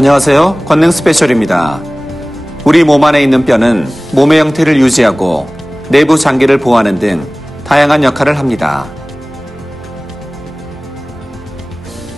안녕하세요. 권능 스페셜입니다. 우리 몸 안에 있는 뼈는 몸의 형태를 유지하고 내부 장기를 보호하는 등 다양한 역할을 합니다.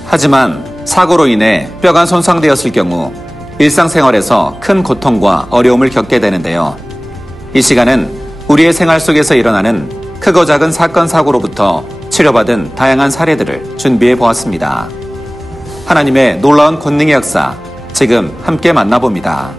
하지만 사고로 인해 뼈가 손상되었을 경우 일상생활에서 큰 고통과 어려움을 겪게 되는데요. 이 시간은 우리의 생활 속에서 일어나는 크고 작은 사건 사고로부터 치료받은 다양한 사례들을 준비해 보았습니다. 하나님의 놀라운 권능의 역사 지금 함께 만나봅니다.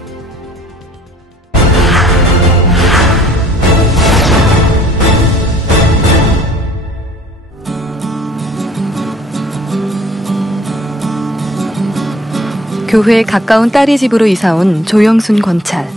교회에 가까운 딸의 집으로 이사 온 조영순 권찰.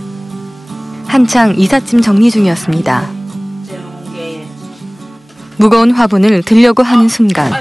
한창 이삿짐 정리 중이었습니다. 무거운 화분을 들려고 하는 순간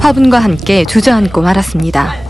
화분과 함께 주저앉고 말았습니다.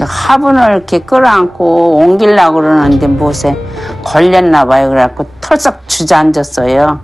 저 화분을 이렇게 끌어안고 옮기려고 그러는데 무엇에 걸렸나 봐요. 그래갖고 털썩 주저앉았어요.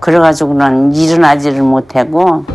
그래가지고는 일어나지를 못하고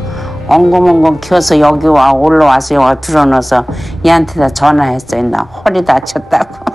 엉금엉금 키워서 여기 와 올라와서 여기 들어넣어서 얘한테 다 전화했어요. 나 허리 다쳤다고.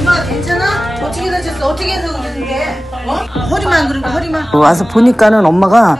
엄마 괜찮아? 어떻게 다쳤어? 어떻게 해서 그러는데? 어? 허리만 그러고 허리만. 와서 보니까는 엄마가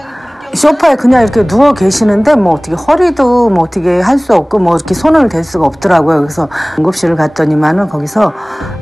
소파에 그냥 이렇게 누워 계시는데 뭐 어떻게 허리도 뭐 어떻게 할 수 없고 뭐 이렇게 손을 댈 수가 없더라고요. 그래서 응급실을 갔더니만은 거기서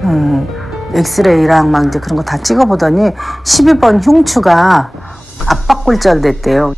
음 엑스레이랑 막 이제 그런 거 다 찍어보더니 12번 흉추가 압박골절 됐대요.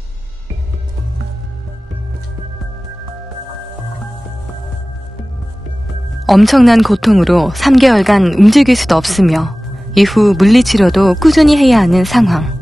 엄청난 고통으로 3개월간 움직일 수도 없으며 이후 물리치료도 꾸준히 해야 하는 상황.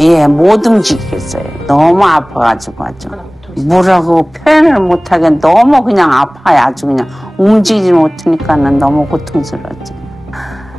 예, 못 움직이겠어요. 너무 아파가지고 아주. 뭐라고 표현을 못하게 너무 그냥 아파요. 아주 그냥 움직이지 못하니까는 너무 고통스러웠지.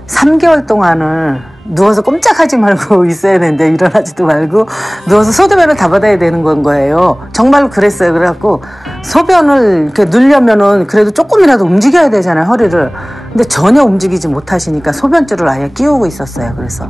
3개월 동안을 누워서 꼼짝하지 말고 있어야 되는데 일어나지도 말고 누워서 소변을 다 받아야 되는 건 거예요. 정말로 그랬어요. 그래갖고 소변을 이렇게 넣으려면은 그래도 조금이라도 움직여야 되잖아요. 허리를. 근데 전혀 움직이지 못하시니까 소변줄을 아예 끼우고 있었어요. 그래서.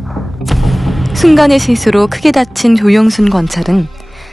순간의 실수로 크게 다친 조영순 권찰은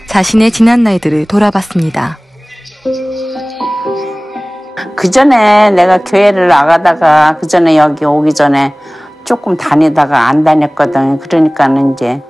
자신의 지난 날들을 돌아봤습니다. 그 전에 내가 교회를 나가다가 그 전에 여기 오기 전에 조금 다니다가 안 다녔거든. 그러니까는 이제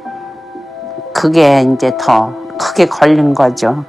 그게 이제 더 크게 걸린 거죠.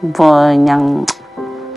뭐 그냥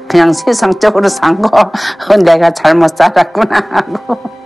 그냥 세상적으로 산 거 내가 잘못 살았구나 하고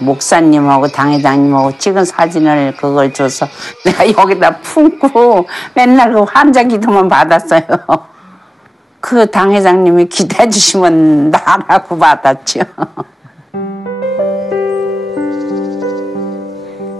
목사님하고 당회장님하고 찍은 사진을 그걸 줘서 내가 여기다 품고 맨날 그 환자 기도만 받았어요. 그 당회장님이 기대해 주시면 나라고 받았죠.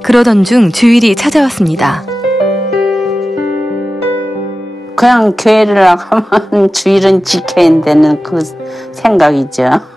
그러던 중 주일이 찾아왔습니다. 그냥 교회를 나가면 주일은 지켜야 되는 그 생각이죠.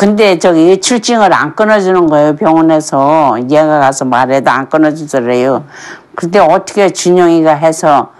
근데 저기 외출증을 안 끊어주는 거예요 병원에서 얘가 가서 말해도 안 끊어주더래요. 근데 어떻게 준영이가 해서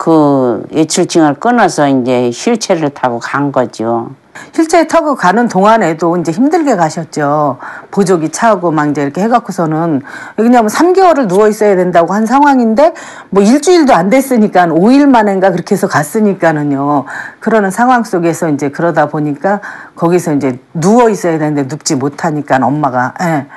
그 외출증을 끊어서 이제 휠체어를 타고 간 거죠. 휠체어 타고 가는 동안에도 이제 힘들게 가셨죠. 보조기 차고 막 이제 이렇게 해갖고서는 왜냐면 3개월을 누워 있어야 된다고 한 상황인데 뭐 일주일도 안 됐으니까 5일 만인가 그렇게 해서 갔으니까는요. 그러는 상황 속에서 이제 그러다 보니까 거기서 이제 누워 있어야 되는데 눕지 못하니까 엄마가 예.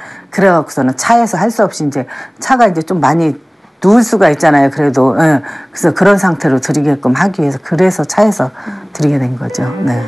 그래갖고서는 차에서 할 수 없이 이제 차가 이제 좀 많이 누울 수가 있잖아요. 그래도 예. 그래서 그런 상태로 드리게끔 하기 위해서 그래서 차에서 드리게 된 거죠. 네.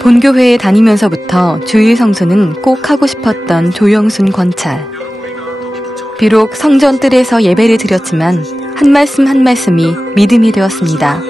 본교회에 다니면서부터 주일 성수는 꼭 하고 싶었던 조영순 권찰. 비록 성전 뜰에서 예배를 드렸지만 한 말씀 한 말씀이 믿음이 되었습니다.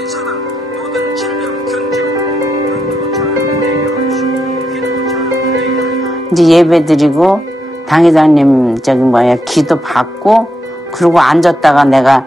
이제 예배 드리고 당회장님 저기 뭐야 기도 받고 그러고 앉았다가 내가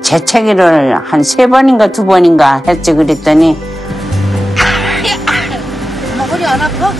재채기를 한 세 번인가 두 번인가 했지 그랬더니 엄마 허리 안 아파?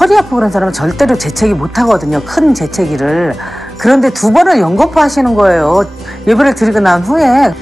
허리 아프고 그런 사람은 절대로 재채기 못 하거든요. 큰 재채기를. 그런데 두 번을 연거푸 하시는 거예요. 예배를 드리고 난 후에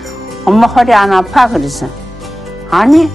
엄마 허리 안 아파 그래서 아니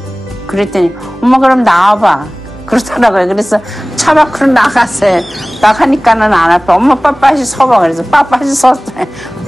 그랬더니 엄마 그럼 나와봐. 그렇더라고요. 그래서 차 밖으로 나갔어요. 나가니까는 안 아파. 엄마 빳빳이 서봐. 그래서 빳빳이 섰어요.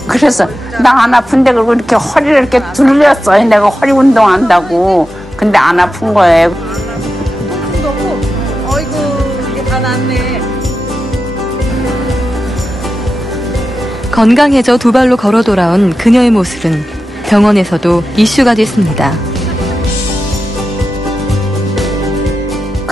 그래서 나 안 아픈데 그리고 이렇게 허리를 이렇게 둘렸어요. 내가 허리 운동한다고. 근데 안 아픈 거예요. 어이구 이게 다 낫네 건강해져 두 발로 걸어 돌아온 그녀의 모습은 병원에서도 이슈가 됐습니다.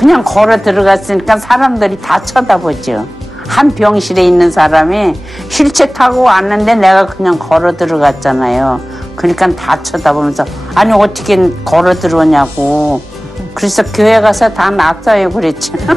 그냥 걸어 들어갔으니까 사람들이 다 쳐다보죠. 한 병실에 있는 사람이 휠체 타고 왔는데 내가 그냥 걸어 들어갔잖아요. 그러니까 다 쳐다보면서 아니 어떻게 걸어 들어오냐고. 그래서 교회 가서 다 놨어요 그랬죠.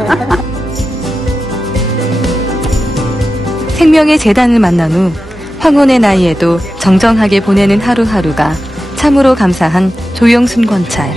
생명의 재단을 만난 후 황혼의 나이에도 정정하게 보내는 하루하루가 참으로 감사한 조영순 권찰.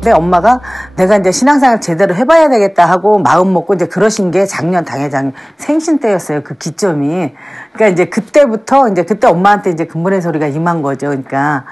근데 엄마가 내가 이제 신앙생활 제대로 해봐야 되겠다 하고 마음 먹고 이제 그러신 게 작년 당회장 생신 때였어요. 그 기점이. 그러니까 이제 그때부터 이제 그때 엄마한테 이제 근본의 소리가 임한 거죠. 그러니까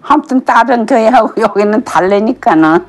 아무튼 다른 교회하고 여기는 다르니까는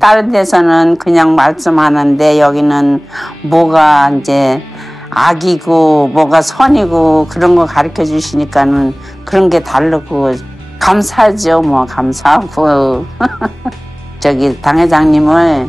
다른 데서는 그냥 말씀하는데 여기는 뭐가 이제 악이고 뭐가 선이고 그런 거 가르쳐 주시니까는 그런 게 다르고 감사하죠 뭐 감사하고 저기 당회장님을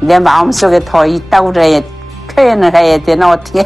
내 마음속에 더 있다고 그래 표현을 해야 되나 어떻게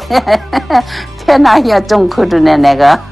표현하기가 좀 그러네 내가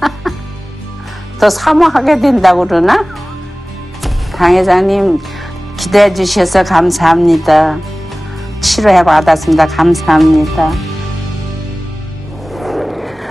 더 사모하게 된다고 그러나 당 회장님 기대해 주셔서 감사합니다. 치료해 받았습니다. 감사합니다.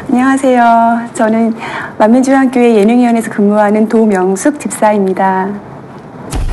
안녕하세요. 저는 만면중앙교회 예능위원회에서 근무하는 도명숙 집사입니다.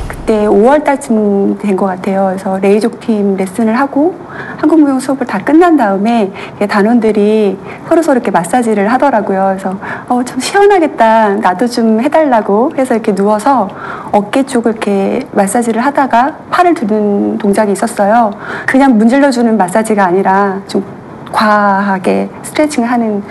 그때 5월 달쯤 된 것 같아요. 그래서 레이족 팀 레슨을 하고 한국무용 수업을 다 끝난 다음에 단원들이 서로 서로 이렇게 마사지를 하더라고요. 그래서 어, 좀 시원하겠다. 나도 좀 해달라고 해서 이렇게 누워서 어깨 쪽을 이렇게 마사지를 하다가 팔을 두는 동작이 있었어요. 그냥 문질러주는 마사지가 아니라 좀 과하게 스트레칭을 하는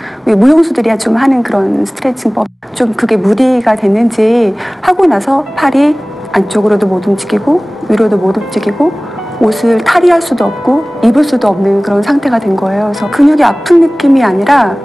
무용수들이야 좀 하는 그런 스트레칭법 좀 그게 무리가 됐는지 하고 나서 팔이 안쪽으로도 못 움직이고 위로도 못 움직이고 옷을 탈의할 수도 없고 입을 수도 없는 그런 상태가 된 거예요. 그래서 근육이 아픈 느낌이 아니라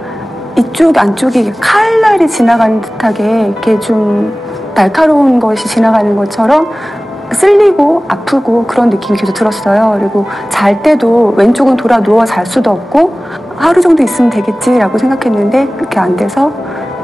이쪽 안쪽이 칼날이 지나가는 듯하게 이렇게 좀 날카로운 것이 지나가는 것처럼 쓸리고 아프고 그런 느낌이 계속 들었어요. 그리고 잘 때도 왼쪽은 돌아 누워 잘 수도 없고 하루 정도 있으면 되겠지라고 생각했는데 그렇게 안 돼서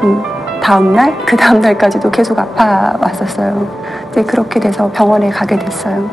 음, 다음날 그 다음날까지도 계속 아파 왔었어요. 이제 그렇게 돼서 병원에 가게 됐어요.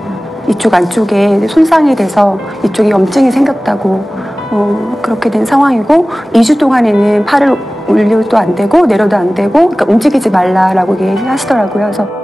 이쪽 안쪽에 손상이 돼서 이쪽에 염증이 생겼다고 어, 그렇게 된 상황이고 2주 동안에는 팔을 올려도 안 되고 내려도 안 되고 그러니까 움직이지 말라라고 얘기하시더라고요. 그래서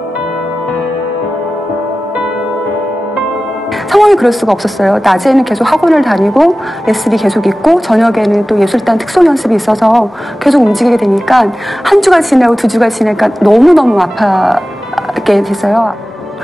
상황이 그럴 수가 없었어요. 낮에는 계속 학원을 다니고 레슨이 계속 있고 저녁에는 또 예술단 특송 연습이 있어서 계속 움직이게 되니까 한 주가 지나고 두 주가 지나니까 너무너무 아파게 됐어요.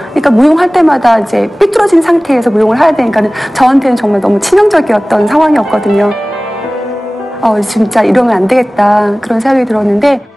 그러니까 무용할 때마다 이제 삐뚤어진 상태에서 무용을 해야 되니까는 저한테는 정말 너무 치명적이었던 상황이었거든요. 어, 진짜 이러면 안 되겠다. 그런 생각이 들었는데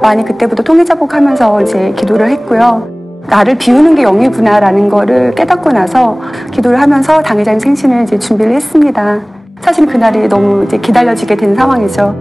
많이 그때부터 통일자복 하면서 이제 기도를 했고요. 나를 비우는 게 영이구나라는 거를 깨닫고 나서 기도를 하면서 당회장 생신을 이제 준비를 했습니다. 사실 그날이 너무 이제 기다려지게 된 상황이죠.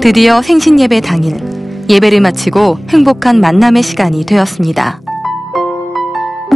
드디어 생신 예배 당일 예배를 마치고 행복한 만남의 시간이 되었습니다.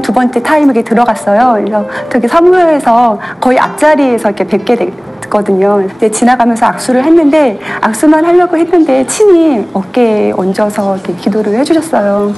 두 번째 타임에 들어갔어요. 그래서 되게 사무회에서 거의 앞자리에서 이렇게 뵙게 됐 거든요. 이제 지나가면서 악수를 했는데 악수만 하려고 했는데 친히 어깨에 얹어서 이렇게 기도를 해주셨어요.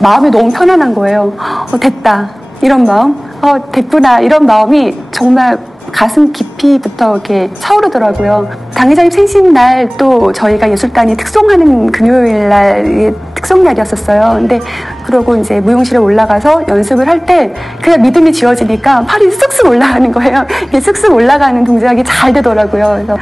마음이 너무 편안한 거예요. 어, 됐다. 이런 마음. 어, 됐구나. 이런 마음이 정말 가슴 깊이부터 이렇게 차오르더라고요. 당회장님 생신 날 또 저희가 예술단이 특송하는 금요일 날 특송날이었었어요. 근데 그러고 이제 무용실에 올라가서 연습을 할 때 그냥 믿음이 지어지니까 팔이 쓱쓱 올라가는 거예요. 이게 쓱쓱 올라가는 동작이 잘 되더라고요. 그래서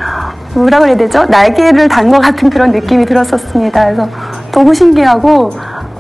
뭐라 그래야 되죠? 날개를 단 것 같은 그런 느낌이 들었었습니다. 그래서 너무 신기하고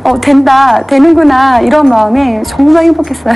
어, 된다, 되는구나 이런 마음에 정말 행복했어요.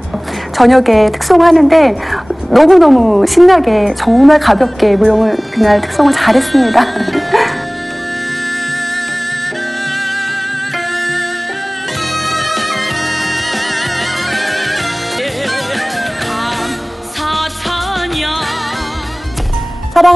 저녁에 특송하는데 너무너무 신나게 정말 가볍게 무용을 그날 특성을 잘했습니다.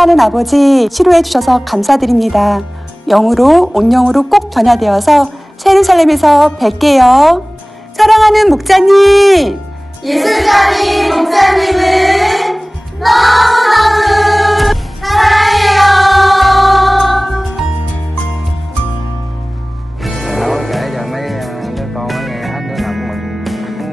사랑하는 아버지 치료해 주셔서 감사드립니다. 영으로 온영으로 꼭 변화되어서 세르살렘에서 뵐게요. 사랑하는 목자님. 예술가님 목사님은 너무너무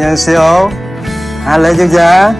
안녕하세요. 알레주자.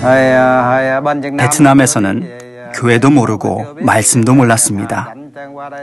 베트남에서는 교회도 모르고 말씀도 몰랐습니다.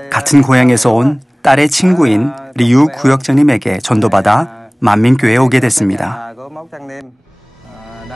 같은 고향에서 온 딸의 친구인 리우 구역장님에게 전도받아 만민교회에 오게 됐습니다.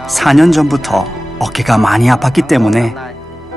4년 전부터 어깨가 많이 아팠기 때문에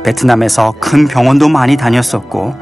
베트남에서 큰 병원도 많이 다녔었고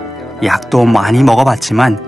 약도 많이 먹어봤지만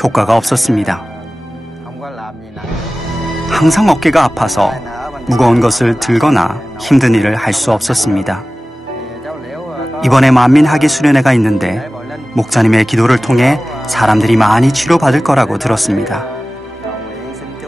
효과가 없었습니다. 항상 어깨가 아파서 무거운 것을 들거나 힘든 일을 할 수 없었습니다. 이번에 만민학위 수련회가 있는데 목사님의 기도를 통해 사람들이 많이 치료받을 거라고 들었습니다.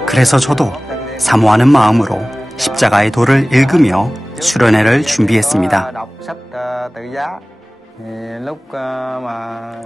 그래서 저도 사모하는 마음으로 십자가의 도를 읽으며 수련회를 준비했습니다.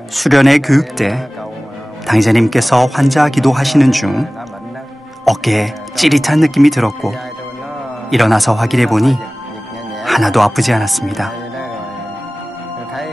수련회 교육 때 당자님께서 환자 기도하시는 중 어깨에 찌릿한 느낌이 들었고 일어나서 확인해 보니 하나도 아프지 않았습니다.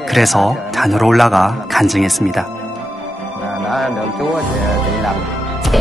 그래서 단으로 올라가 간증했습니다.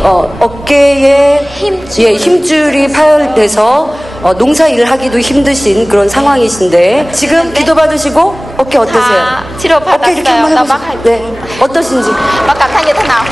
어, 어깨에 힘, 예, 힘줄이 파열돼서 어, 농사 일을 하기도 힘드신 그런 상황이신데 지금 기도 받으시고 어깨 어떠세요? 치료 어깨 이렇게 한번 받았어요. 해보세요. 네, 어떠신지. 바깥한 게 나와.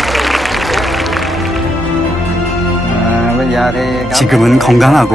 지금은 건강하고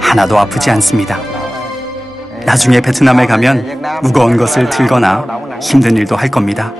하나도 아프지 않습니다. 나중에 베트남에 가면 무거운 것을 들거나 힘든 일도 할 겁니다.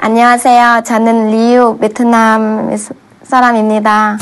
안녕하세요. 저는 리우 베트남 사람입니다.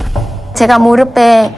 제가 무릎에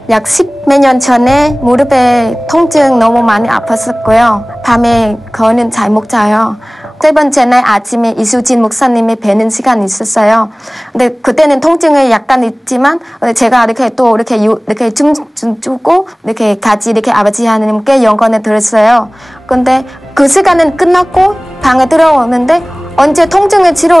약 10몇 년 전에 무릎에 통증 너무 많이 아팠었고요. 밤에 거는 잘 못 자요. 세 번째 날 아침에 이수진 목사님이 뵈는 시간이 있었어요. 근데 그때는 통증이 약간 있지만 제가 이렇게 또 이렇게 유- 이렇게 춤추고 이렇게 같이 이렇게 아버지 하나님께 영광을 들었어요. 근데 그 시간은 끝났고 방에 들어오는데 언제 통증의 치료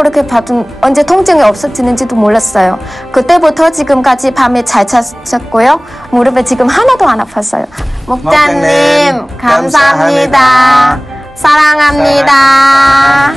이렇게 받은 언제 통증이 없어지는지도 몰랐어요. 그때부터 지금까지 밤에 잘 잤었고요. 무릎에 지금 하나도 안 아팠어요. 목자님 감사합니다. 사 랑합니다.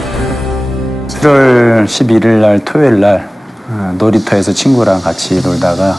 7월 11일 날 토요일 날 어, 놀이터에서 친구랑 같이 놀다가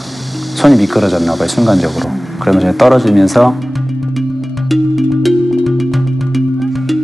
손이 미끄러졌나 봐요 순간적으로 그러면서 떨어지면서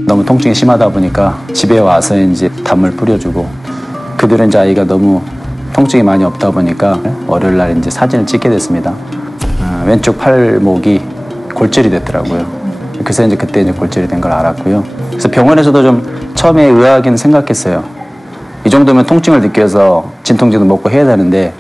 너무 통증이 심하다 보니까 집에 와서 이제 담을 뿌려주고 그 뒤로 이제 아이가 너무 통증이 많이 없다 보니까 월요일 날 이제 사진을 찍게 됐습니다. 어, 왼쪽 팔목이 골절이 됐더라고요. 그래서 이제 그때 이제 골절이 된 걸 알았고요. 그래서 병원에서도 좀 처음에 의아하긴 생각했어요. 이 정도면 통증을 느껴서 진통제도 먹고 해야 되는데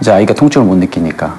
이제 아이가 통증을 못 느끼니까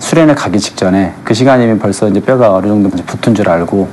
수련회 가기 직전에 그 시간이면 벌써 이제 뼈가 어느 정도 붙은 줄 알고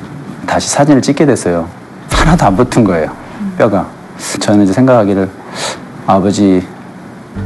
다시 사진을 찍게 됐어요. 하나도 안 붙은 거예요. 뼈가. 저는 이제 생각하기를 아버지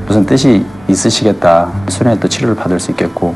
무슨 뜻이 있으시겠다. 수련회 또 치료를 받을 수 있겠고.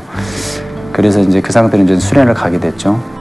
그래서 이제 그 상태로 이제 수련을 가게 됐죠.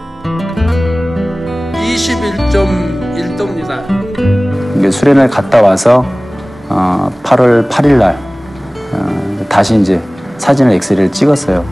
21.1도입니다. 이게 수련을 갔다 와서 어, 8월 8일 날 어, 다시 이제 사진을 엑스레이를 찍었어요.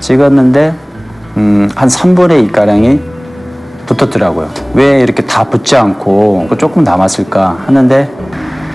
찍었는데 음, 한 3분의 2 가량이 붙었더라고요. 왜 이렇게 다 붙지 않고 조금 남았을까 하는데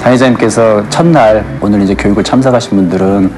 단위자님께서 첫날 오늘 이제 교육을 참석하신 분들은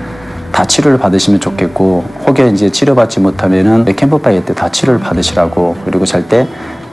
다 치료를 받으시면 좋겠고 혹여 이제 치료받지 못하면은 캠프파이어 때 다 치료를 받으시라고 그리고 잘 때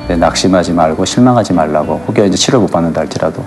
낙심하지 말고 실망하지 말라고 혹여 이제 치료 못 받는다 할지라도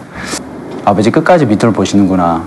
아버지 끝까지 믿음을 보시는구나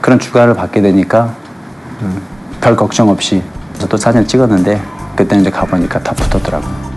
그런 주관을 받게 되니까 음, 별 걱정 없이 그래서 또 사진을 찍었는데 그때 이제 가보니까 다 붙었더라고요.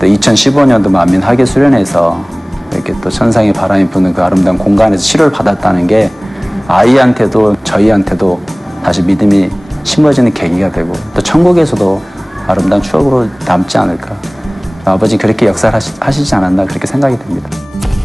또 2015년도 만민 학예 수련회에서 이렇게 또 천상의 바람이 부는 그 아름다운 공간에서 치료를 받았다는 게 아이한테도 저희한테도 다시 믿음이 심어지는 계기가 되고 또 천국에서도 아름다운 추억으로 남지 않을까. 아버지 그렇게 역사를 하시, 하시지 않았나 그렇게 생각이 됩니다.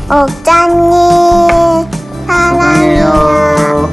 목자님 사랑해요.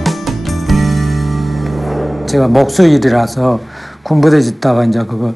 제가 목수일이라서 군부대 짓다가 이제 그거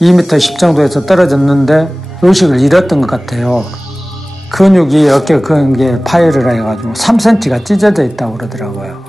2m 10 정도에서 떨어졌는데 의식을 잃었던 것 같아요. 근육이 어깨 근육에 파열을 해가지고 3cm가 찢어져 있다고 그러더라고요.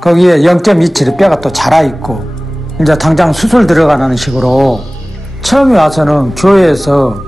거기에 0.27의 뼈가 또 자라 있고 이제 당장 수술 들어가는 식으로 처음에 와서는 교회에서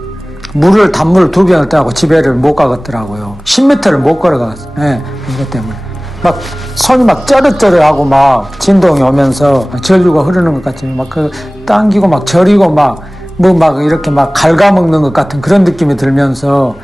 물을 단물 두 병을 따고 집에를 못 가겠더라고요. 10m를 못 걸어갔어요. 예, 이것 때문에. 막 손이 막 쩌르쩌르하고 막 진동이 오면서 전류가 흐르는 것 같이 막그 당기고 막 저리고 막 뭐 막 이렇게 막 갉아먹는 것 같은 그런 느낌이 들면서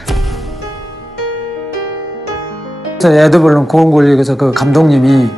에드벌룬 고흥골릭에서 그 감독님이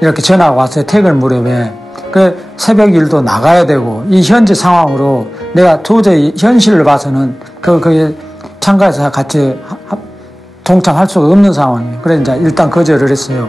이렇게 전화가 왔어요. 퇴근 무렵에. 그 새벽 일도 나가야 되고 이 현지 상황으로 내가 도저히 현실을 봐서는 그, 그 참가해서 같이 하- 동참할 수가 없는 상황이에요. 그래 이제 일단 거절을 했어요.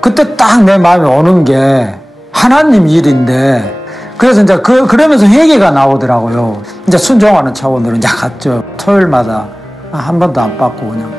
그때 딱 내 마음에 오는 게 하나님 일인데 그래서 이제 그, 그러면서 회개가 나오더라고요. 이제 순종하는 차원으로 이제 갔죠. 토요일마다 한 번도 안 빠고 그냥.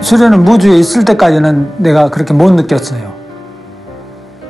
수련은 무주에 있을 때까지는 내가 그렇게 못 느꼈어요.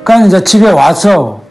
그러니까 이제 집에 와서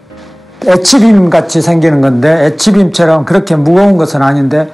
애치빔 같이 생기는 건데 애치빔처럼 그렇게 무거운 것은 아닌데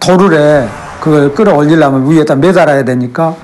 도르래 그걸 끌어올리려면 위에다 매달아야 되니까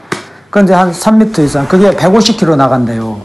그런데 한 3m 이상 그게 150kg 나간대요.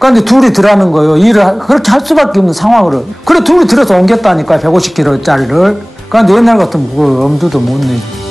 그런데 둘이 들어가는 거예요. 일을 하- 그렇게 할 수밖에 없는 상황으로. 그래 둘이 들어서 옮겼다니까 150kg짜리를. 그런데 옛날 같으면 그 엄두도 못 내지.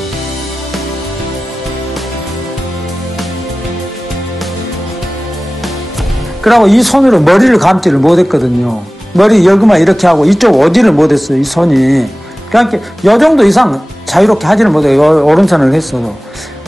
그러고 이 손으로 머리를 감지를 못했거든요. 머리 여기만 이렇게 하고 이쪽 어디를 못했어요. 이 손이. 그러니까 요 정도 이상 자유롭게 하지는 못해요. 요- 오른손을 했어도.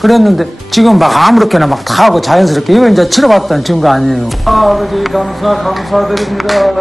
그랬는데 지금 막 아무렇게나 막 다 하고 자연스럽게 이거 이제 치러봤다는 증거 아니에요. 아버지 감사 감사드립니다.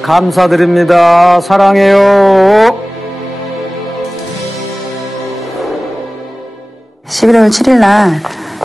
감사드립니다. 사랑해요. 11월 7일 날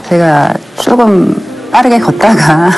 제가 조금 빠르게 걷다가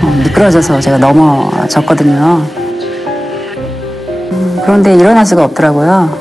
어, 미끄러져서 제가 넘어졌거든요. 음, 그런데 일어날 수가 없더라고요.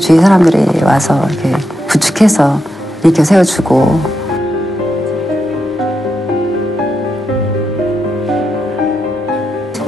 주위 사람들이 와서 이렇게 부축해서 일으켜 세워주고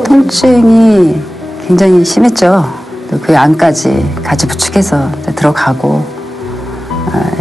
통증이 굉장히 심했죠. 또그 안까지 같이 부축해서 들어가고 어,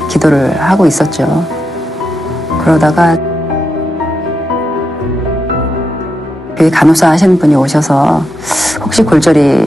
기도를 하고 있었죠. 그러다가 교회 간호사 하시는 분이 오셔서 혹시 골절이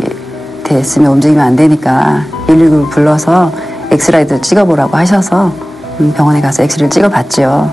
됐으면 움직이면 안 되니까 119를 불러서 엑스라이도 찍어보라고 하셔서 음, 병원에 가서 엑스레이를 찍어봤죠.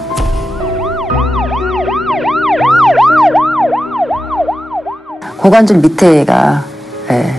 고관절 밑에가 예,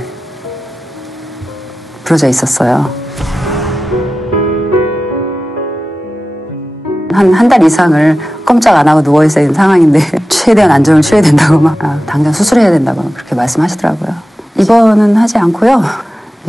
부러져 있었어요. 한 한 달 이상을 꼼짝 안 하고 누워 있어야 되는 상황인데 최대한 안정을 취해야 된다고 막 아, 당장 수술해야 된다고 그렇게 말씀하시더라고요. 입원은 하지 않고요.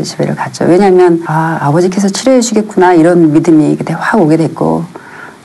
집에를 갔죠. 왜냐하면 아 아버지께서 치료해 주겠구나 이런 믿음이 확 오게 됐고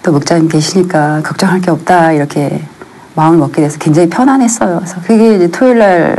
또 목자님 계시니까 걱정할 게 없다 이렇게 마음을 먹게 돼서 굉장히 편안했어요. 그래서 그게 이제 토요일 날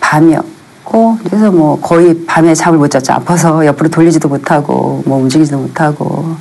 밤이었고 그래서 뭐 거의 밤에 잠을 못 잤죠. 아파서 옆으로 돌리지도 못하고 뭐 움직이지도 못하고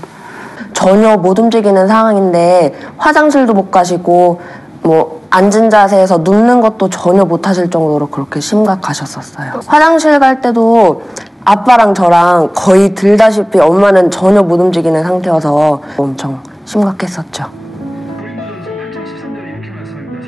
전혀 못 움직이는 상황인데 화장실도 못 가시고 뭐 앉은 자세에서 눕는 것도 전혀 못 하실 정도로 그렇게 심각하셨었어요. 화장실 갈 때도 아빠랑 저랑 거의 들다시피 엄마는 전혀 못 움직이는 상태여서 엄청 심각했었죠.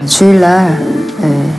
주일날 예,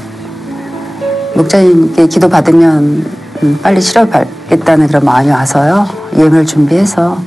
목자님께 기도 받으면 음, 빨리 치료받겠다는 그런 마음이 와서요 예물 준비해서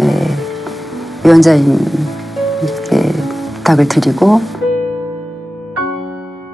예, 위원장님께 부탁을 드리고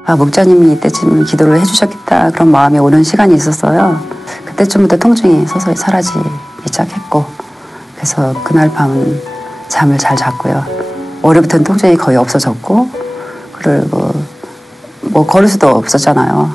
아 목자님이 이때쯤 기도를 해주셨겠다 그런 마음이 오는 시간이 있었어요 그때쯤부터 통증이 서서히 사라지기 시작했고 그래서 그날 밤은 잠을 잘 잤고요 월요일부터는 통증이 거의 없어졌고 그리고 뭐 걸을 수도 없었잖아요.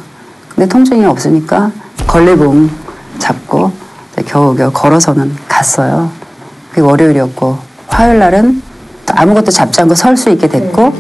근데 통증이 없으니까 걸레봉 잡고 겨우겨우 걸어서는 갔어요. 그게 월요일이었고 화요일 날은 아무것도 잡지 않고 설 수 있게 됐고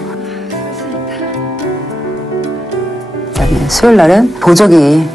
그다음에 수요일 날은 보조기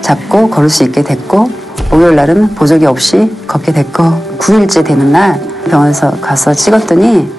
잡고 걸을 수 있게 됐고 목요일 날은 보조기 없이 걷게 됐고 9일째 되는 날 병원에서 가서 찍었더니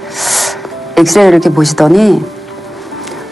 엑스레이를 이렇게 보시더니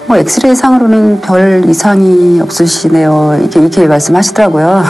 뭐 엑스레이 상으로는 별 이상이 없으시네요. 이렇게 이렇게 말씀하시더라고요.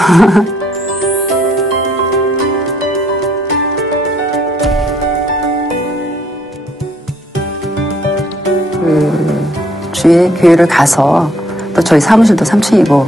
교회를 가서 또 저희 사무실도 3층이고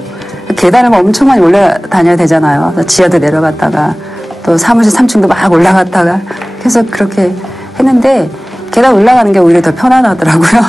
계단을 엄청 많이 올라다녀야 되잖아요. 지하도 내려갔다가 또 사무실 3층도 막 올라갔다가 계속 그렇게 했는데 계단 올라가는 게 오히려 더 편안하더라고요.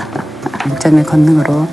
목자님의 권능으로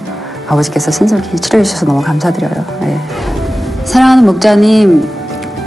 아버지께서 신속히 치료해 주셔서 너무 감사드려요. 네. 사랑하는 목자님,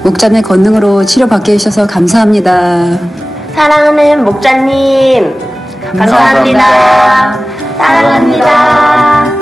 목자님의 권능으로 치료받게 해주셔서 감사합니다. 사랑하는 목자님, 감사합니다. 사 랑합니다.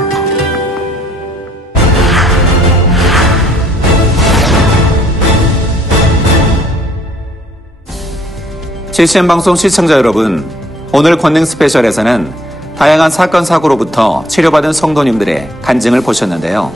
CCM 방송 시청자 여러분, 오늘 권능 스페셜에서는 다양한 사건 사고로부터 치료받은 성도님들의 간증을 보셨는데요.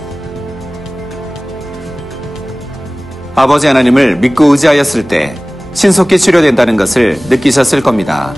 아버지 하나님을 믿고 의지하였을 때 신속히 치료된다는 것을 느끼셨을 겁니다.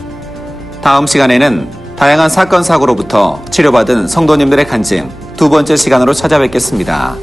다음 시간에는 다양한 사건 사고로부터 치료받은 성도님들의 간증 두 번째 시간으로 찾아뵙겠습니다.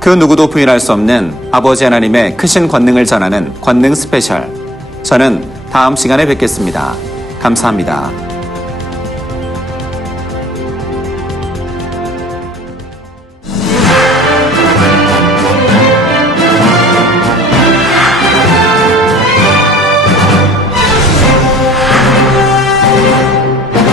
그 누구도 부인할 수 없는 아버지 하나님의 크신 권능을 전하는 권능 스페셜. 저는 다음 시간에 뵙겠습니다. 감사합니다.